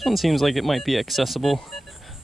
This one seems like it might be accessible.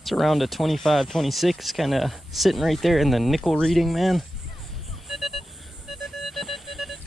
It's around a 25, 26, kind of sitting right there in the nickel reading, man.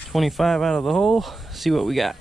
25 out of the hole. See what we got.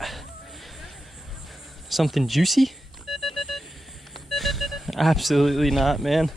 Something juicy? Absolutely not, man.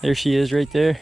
There she is right there.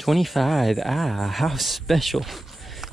25. Ah, how special.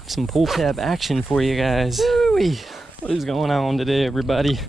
Some pull tab action for you guys. Woo-wee. What is going on today, everybody?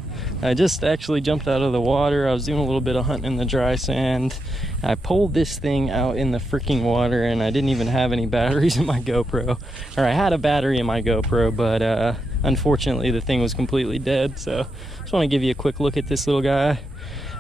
I just actually jumped out of the water. I was doing a little bit of hunting in the dry sand. I pulled this thing out in the freaking water and I didn't even have any batteries in my GoPro. Or I had a battery in my GoPro, but uh, unfortunately the thing was completely dead. So just want to give you a quick look at this little guy.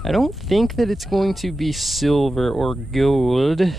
I don't think that it's going to be silver or gold,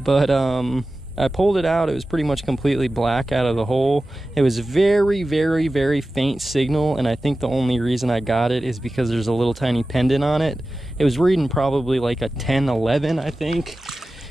but um, I pulled it out. It was pretty much completely black out of the hole. It was very, very, very faint signal, and I think the only reason I got it is because there's a little tiny pendant on it. It was reading probably like a 10, 11, I think.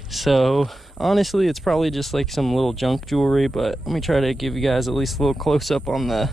So honestly, it's probably just like some little junk jewelry, but let me try to give you guys at least a little close up on the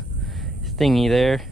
thingy there.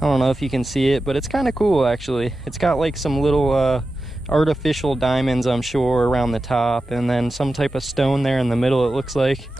I don't know if you can see it, but it's kind of cool actually. It's got like some little uh, artificial diamonds, I'm sure, around the top, and then some type of stone there in the middle, it looks like.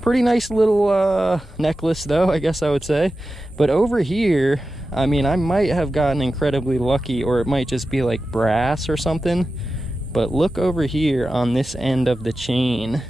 Pretty nice little uh, necklace, though, I guess I would say. But over here, I mean, I might have gotten incredibly lucky, or it might just be like brass or something. But look over here on this end of the chain.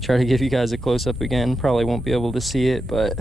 Try to give you guys a close up again. Probably won't be able to see it, but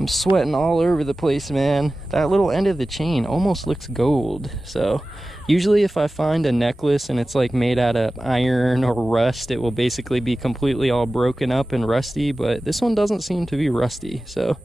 I'm sweating all over the place, man. That little end of the chain almost looks gold. So usually if I find a necklace and it's like made out of iron or rust, it will basically be completely all broken up and rusty, but this one doesn't seem to be rusty. So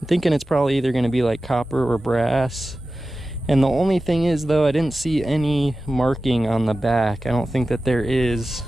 I'm thinking it's probably either gonna be like copper or brass. And the only thing is though, I didn't see any marking on the back. I don't think that there is,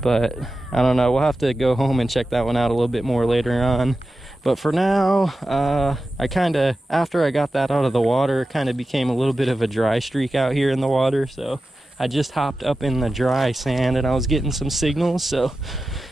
but I don't know. We'll have to go home and check that one out a little bit more later on. But for now, uh, I kind of, after I got that out of the water, it kind of became a little bit of a dry streak out here in the water. So I just hopped up in the dry sand and I was getting some signals. So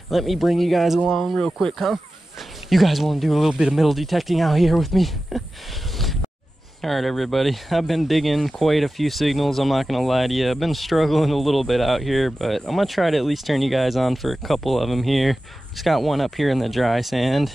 let me bring you guys along real quick, huh? You guys want to do a little bit of metal detecting out here with me? All right, everybody. I've been digging quite a few signals. I'm not gonna lie to you. I've been struggling a little bit out here, but I'm gonna try to at least turn you guys on for a couple of them here. Just got one up here in the dry sand.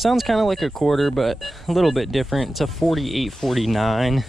Sounds kind of like a quarter, but a little bit different. It's a 4849.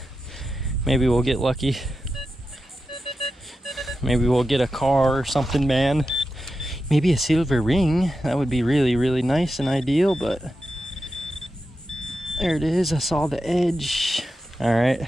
Maybe we'll get lucky. Maybe we'll get a car or something, man. Maybe a silver ring. That would be really, really nice and ideal, but there it is. I saw the edge. All right.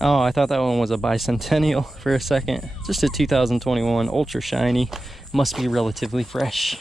Oh, I thought that one was a bicentennial for a second. Just a 2021 ultra shiny. Must be relatively fresh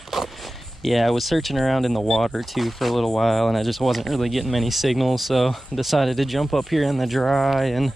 yeah, I was searching around in the water too for a little while and I just wasn't really getting many signals. So I decided to jump up here in the dry and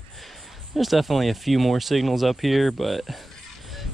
there's definitely a few more signals up here, but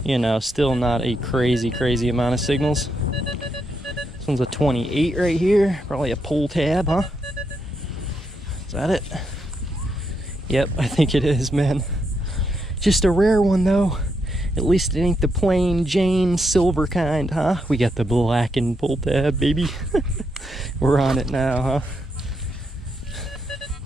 you know, still not a crazy, crazy amount of signals. This one's a 28 right here, probably a pull tab, huh? Is that it? Yep, I think it is, man. Just a rare one though. At least it ain't the plain Jane silver kind, huh? We got the black and pull tab, baby. We're on it now, huh?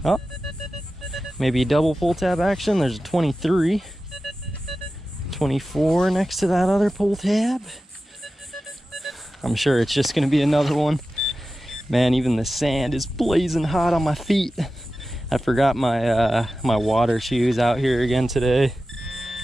Oh, maybe double pull tab action. There's a 23. 24 next to that other pull tab. I'm sure it's just gonna be another one. Man, even the sand is blazing hot on my feet. I forgot my uh, my water shoes out here again today.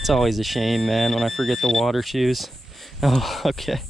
It's always a shame, man, when I forget the water shoes. Oh, okay.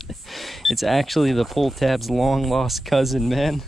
It's actually the pull tab's long lost cousin, man.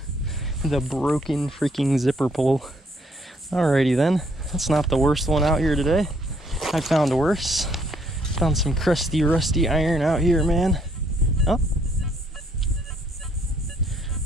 The broken freaking zipper pull. Alrighty then. That's not the worst one out here today. I found worse. Found some crusty, rusty iron out here, man. Oh.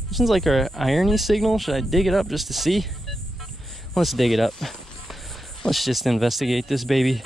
This one's like a irony signal. Should I dig it up just to see? Let's dig it up. Let's just investigate this baby.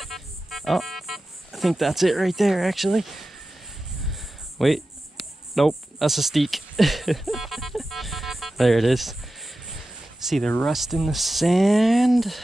I think that's it right there, actually. Wait. Nope, that's a steak. there it is. See the rust in the sand?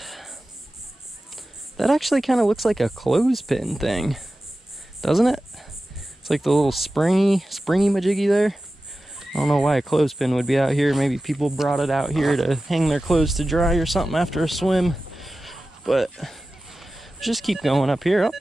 That actually kind of looks like a clothespin thing, doesn't it? It's like the little springy, springy majiggy there. I don't know why a clothespin would be out here. Maybe people brought it out here to hang their clothes to dry or something after a swim. but just keep going up here. Oh,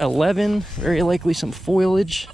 11, very likely some foliage.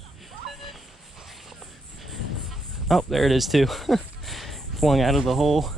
Oh, there it is too. Flung out of the hole.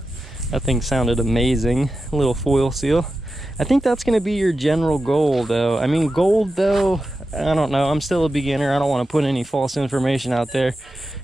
That thing sounded amazing. A little foil seal. I think that's going to be your general goal though. I mean, gold though, I don't know. I'm still a beginner. I don't want to put any false information out there.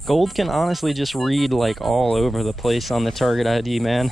Gold can honestly just read like all over the place on the target ID, man.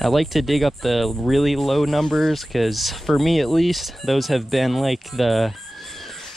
I like to dig up the really low numbers because for me at least, those have been like the,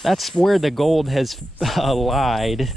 that's where the gold has uh, lied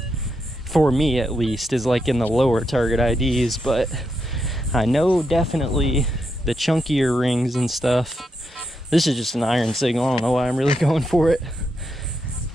for me at least is like in the lower target IDs, but I know definitely the chunkier rings and stuff. This is just an iron signal. I don't know why I'm really going for it.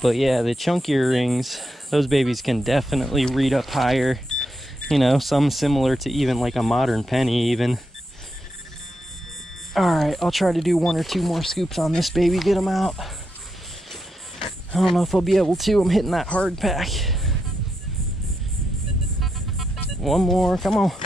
But yeah, the chunkier rings, those babies can definitely read up higher. You know, some similar to even like a modern penny even. All right, I'll try to do one or two more scoops on this baby, get them out. I don't know if I'll be able to. I'm hitting that hard pack. One more, come on.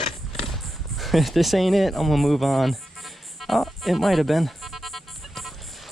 if this ain't it, I'm gonna move on. Oh, it might have been.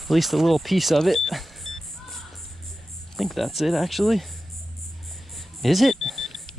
At least a little piece of it. I think that's it actually. Is it?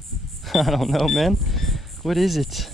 I don't know, man. What is it?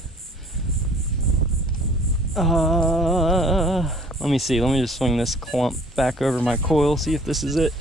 Uh, let me see. Let me just swing this clump back over my coil, see if this is it.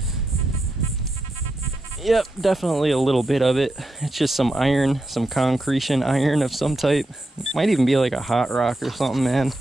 Yep, definitely a little bit of it. It's just some iron, some concretion iron of some type. Might even be like a hot rock or something, man.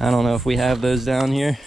I don't know if we have those down here.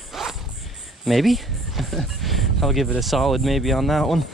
Maybe. I'll give it a solid maybe on that one.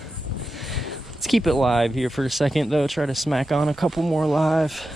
Let's keep it live here for a second though. Try to smack on a couple more live.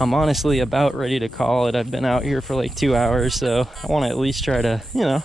I'm honestly about ready to call it. I've been out here for like two hours, so I want to at least try to, you know,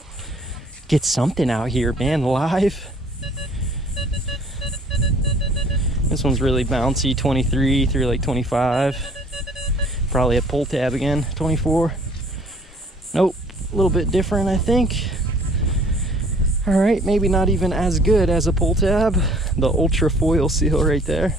get something out here, man, live. This one's really bouncy, 23 through like 25. Probably a pull tab again, 24. Nope, a little bit different, I think. All right, maybe not even as good as a pull tab. The ultra foil seal right there.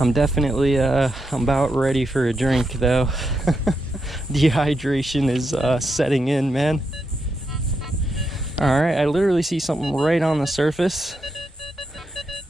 I'm definitely uh, I'm about ready for a drink though. Dehydration is uh, setting in, man. All right, I literally see something right on the surface.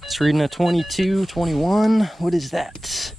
It's reading a 22, 21. What is that?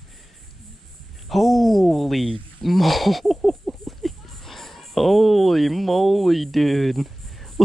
Holy moly. Holy moly, dude.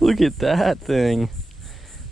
Look at that thing.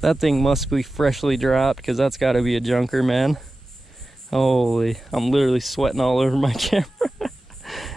That thing must be freshly dropped because that's got to be a junker, man. Holy, I'm literally sweating all over my camera.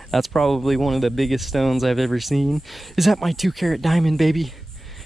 that's probably one of the biggest stones I've ever seen. Is that my two carat diamond, baby?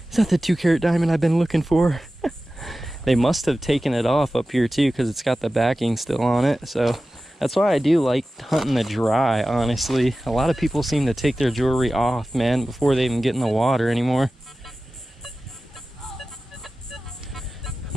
Is that the two carat diamond I've been looking for? they must have taken it off up here too because it's got the backing still on it. So that's why I do like hunting the dry, honestly. A lot of people seem to take their jewelry off, man, before they even get in the water anymore.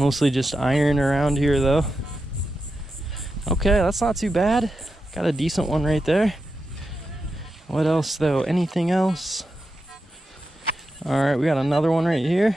Mostly just iron around here though. Okay, that's not too bad. Got a decent one right there. What else though? Anything else? All right, we got another one right here.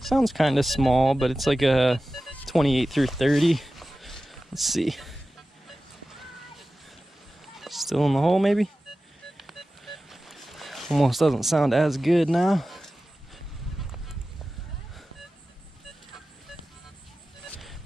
Sounds kind of small, but it's like a 28 through 30. Let's see. Still in the hole, maybe? Almost doesn't sound as good now.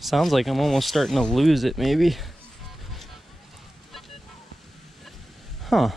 Sounds like I'm almost starting to lose it, maybe. Huh.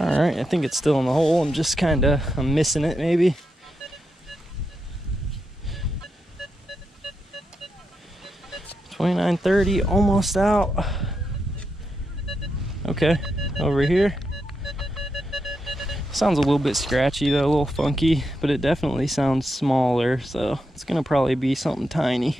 All right, I think it's still in the hole. I'm just kind of, I'm missing it maybe. Twenty-nine thirty, almost out. Okay, over here. Sounds a little bit scratchy though, a little funky, but it definitely sounds smaller, so it's gonna probably be something tiny.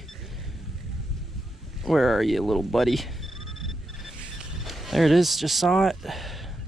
Where are you, little buddy? There it is, just saw it.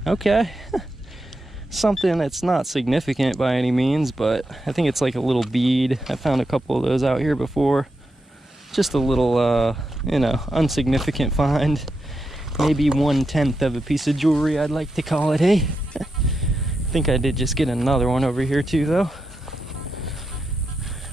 Okay. Something that's not significant by any means, but I think it's like a little bead. I found a couple of those out here before. Just a little, uh, you know, unsignificant find. Maybe one tenth of a piece of jewelry, I'd like to call it, hey? think I did just get another one over here too though.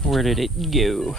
Where did it go?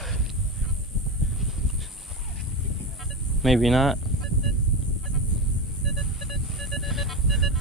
Maybe not.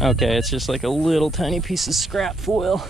Okay, it's just like a little tiny piece of scrap foil.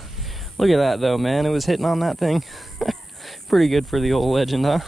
Look at that though, man. It was hitting on that thing. Pretty good for the old legend, huh?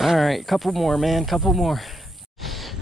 All right, couple more, man. Couple more.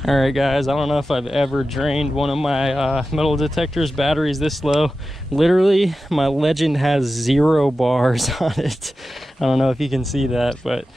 All right, guys, I don't know if I've ever drained one of my uh, metal detectors batteries this low. Literally, my Legend has zero bars on it. I don't know if you can see that, but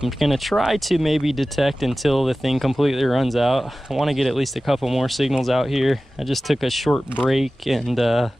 I'm gonna try to maybe detect until the thing completely runs out. I wanna get at least a couple more signals out here. I just took a short break and uh,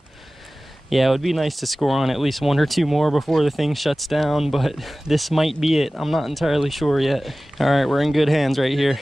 yeah, it would be nice to score on at least one or two more before the thing shuts down, but this might be it. I'm not entirely sure yet. All right, we're in good hands right here.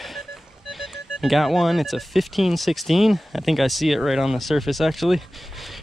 Got one, it's a 1516. I think I see it right on the surface actually.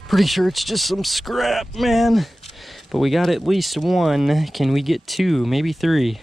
Pretty sure it's just some scrap, man. But we got at least one. Can we get two, maybe three?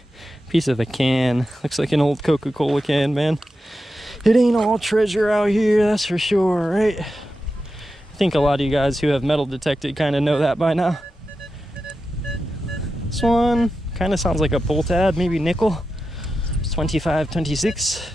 Piece of a can. Looks like an old Coca-Cola can, man. It ain't all treasure out here, that's for sure, right? I think a lot of you guys who have metal detected kind of know that by now. This one kind of sounds like a pull tab, maybe nickel. 25, 26.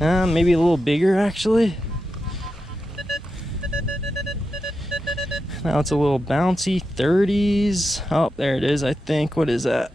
Uh, maybe a little bigger actually. Now it's a little bouncy 30s. Oh, there it is, I think. What is that?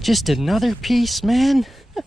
Just another piece, man.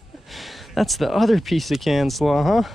That's the other piece of can slaw, huh?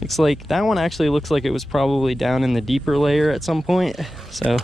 Looks like that one actually looks like it was probably down in the deeper layer at some point. So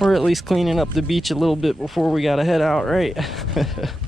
we're at least cleaning up the beach a little bit before we gotta head out, right?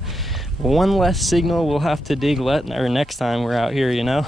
one less signal we'll have to dig let or next time we're out here, you know?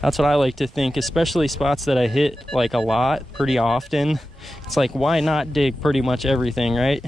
That's what I like to think, especially spots that I hit like a lot pretty often. It's like, why not dig pretty much everything, right?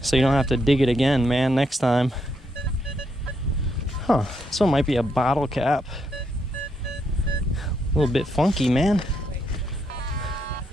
So you don't have to dig it again, man, next time. Huh, this one might be a bottle cap. A little bit funky, man.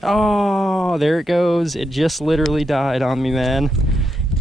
Oh, there it goes. It just literally died on me, man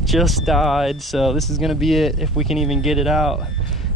just died so this is gonna be it if we can even get it out.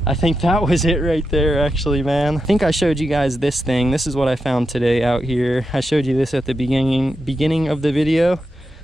I think that was it right there actually man. I think I showed you guys this thing. This is what I found today out here. I showed you this at the beginning beginning of the video.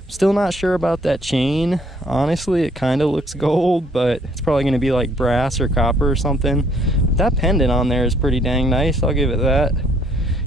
Still not sure about that chain. Honestly it kind of looks gold but it's probably going to be like brass or copper or something. But that pendant on there is pretty dang nice I'll give it that.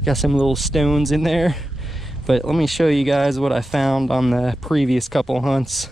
Got some little stones in there. But let me show you guys what I found on the previous couple hunts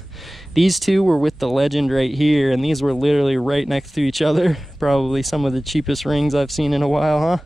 these two were with the legend right here and these were literally right next to each other. Probably some of the cheapest rings i've seen in a while huh?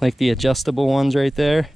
Like the adjustable ones right there.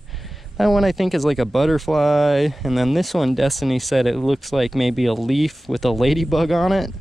That one i think is like a butterfly and then this one destiny said it looks like maybe a leaf with a ladybug on it.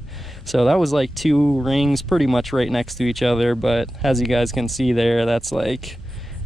So that was like two rings pretty much right next to each other but as you guys can see there that's like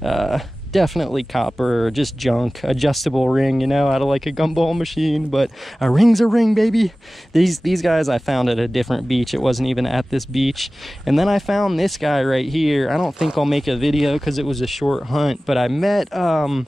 uh, definitely copper or just junk adjustable ring you know out of like a gumball machine but a ring's a ring baby. These these guys i found at a different beach. It wasn't even at this beach. And then i found this guy right here. I don't think i'll make a video because it was a short hunt but i met um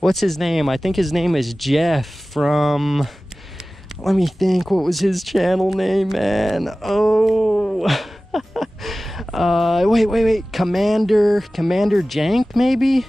what's his name? I think his name is jeff from let me think what was his channel name man? Oh uh wait wait wait. Commander commander jank maybe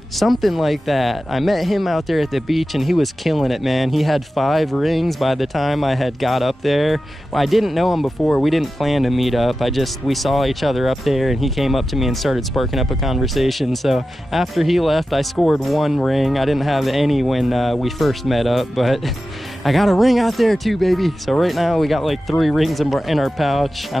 something like that. I met him out there at the beach and he was killing it, man. He had five rings by the time I had got up there. I didn't know him before. We didn't plan to meet up. I just, we saw each other up there and he came up to me and started sparking up a conversation. So after he left, I scored one ring. I didn't have any when uh, we first met up, but I got a ring out there too, baby. So right now we got like three rings in our pouch. I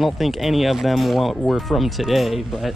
don't think any of them were from today, but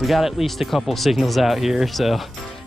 we got at least a couple signals out here. So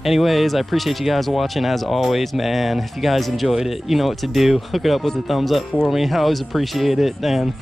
anyways i appreciate you guys watching as always man. If you guys enjoyed it you know what to do. Hook it up with a thumbs up for me. I always appreciate it and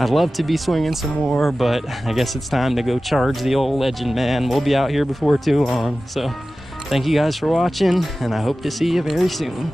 i'd love to be swinging some more but i guess it's time to go charge the old legend man. We'll be out here before too long. So thank you guys for watching and i hope to see you very soon